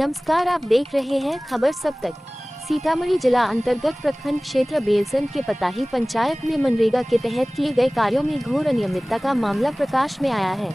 नमस्कार, आप देख रहे हैं खबर सब तक। सीतामढ़ी जिला अंतर्गत प्रखंड क्षेत्र बेलसन के पताही पंचायत में मनरेगा के तहत किए गए कार्यों में घोर अनियमितता का मामला प्रकाश में आया है।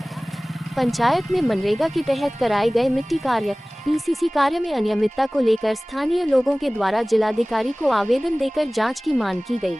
पंचायत में मनरेगा के तहत कराए गए मिट्टी कार्य, पीसीसी कार्य में अनियमितता को लेकर स्थानीय लोगों के द्वारा जिलाधिकारी को आवेदन देकर जाँच की मांग की गई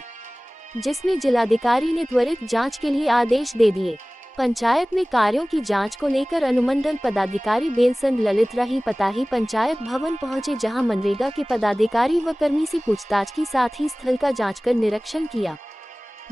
जिसमें जिलाधिकारी ने त्वरित जाँच के लिए आदेश दे दिए। पंचायत में कार्यों की जाँच को लेकर अनुमंडल पदाधिकारी बेलसन ललित राही पताही पंचायत भवन पहुँचे जहाँ मनरेगा के पदाधिकारी व कर्मी से पूछताछ की साथ ही स्थल का जाँच कर निरीक्षण किया।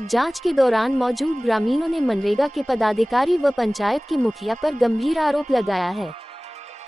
जाँच के दौरान मौजूद ग्रामीणों ने मनरेगा के पदाधिकारी व पंचायत के मुखिया पर गंभीर आरोप लगाया है।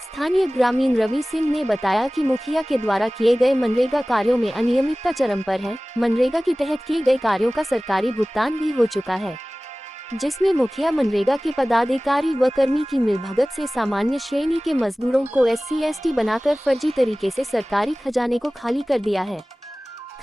स्थानीय ग्रामीण रवि सिंह ने बताया कि मुखिया के द्वारा किए गए मनरेगा कार्यों में अनियमितता चरम पर है। मनरेगा के तहत किए गए कार्यों का सरकारी भुगतान भी हो चुका है। जिसमें मुखिया मनरेगा के पदाधिकारी व कर्मी की मिलभगत से सामान्य श्रेणी के मजदूरों को एस सी बनाकर फर्जी तरीके से सरकारी खजाने को खाली कर दिया है।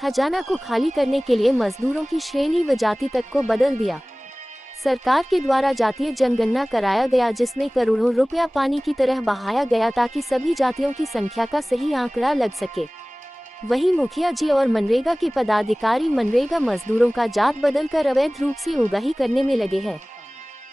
खजाना को खाली करने के लिए मजदूरों की श्रेणी व जाति तक को बदल दिया। सरकार के द्वारा जातीय जनगणना कराया गया जिसमें करोड़ों रुपया पानी की तरह बहाया गया ताकि सभी जातियों की संख्या का सही आंकड़ा लग सके। वहीं मुखिया जी और मनरेगा के पदाधिकारी मनरेगा मजदूरों का जात बदल कर अवैध रूप से उगाही करने में लगे हैं।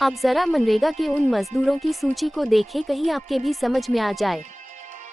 अब जरा मनरेगा के उन मजदूरों की सूची को देखें, कहीं आपके भी समझ में आ जाए।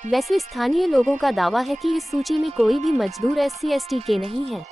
वैसे स्थानीय लोगों का दावा है कि इस सूची में कोई भी मजदूर एस सी के नहीं है।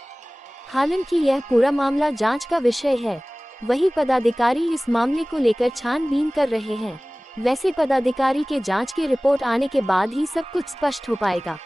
हालाँकि यह पूरा मामला जाँच का विषय है। वही पदाधिकारी इस मामले को लेकर छानबीन कर रहे हैं। वैसे पदाधिकारी के जाँच की रिपोर्ट आने के बाद ही सब कुछ स्पष्ट हो पाएगा।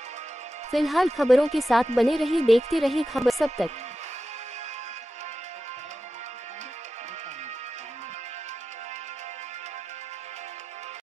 फ़िलहाल खबरों के साथ बने रहिए देखते रहिए खबर सब तक।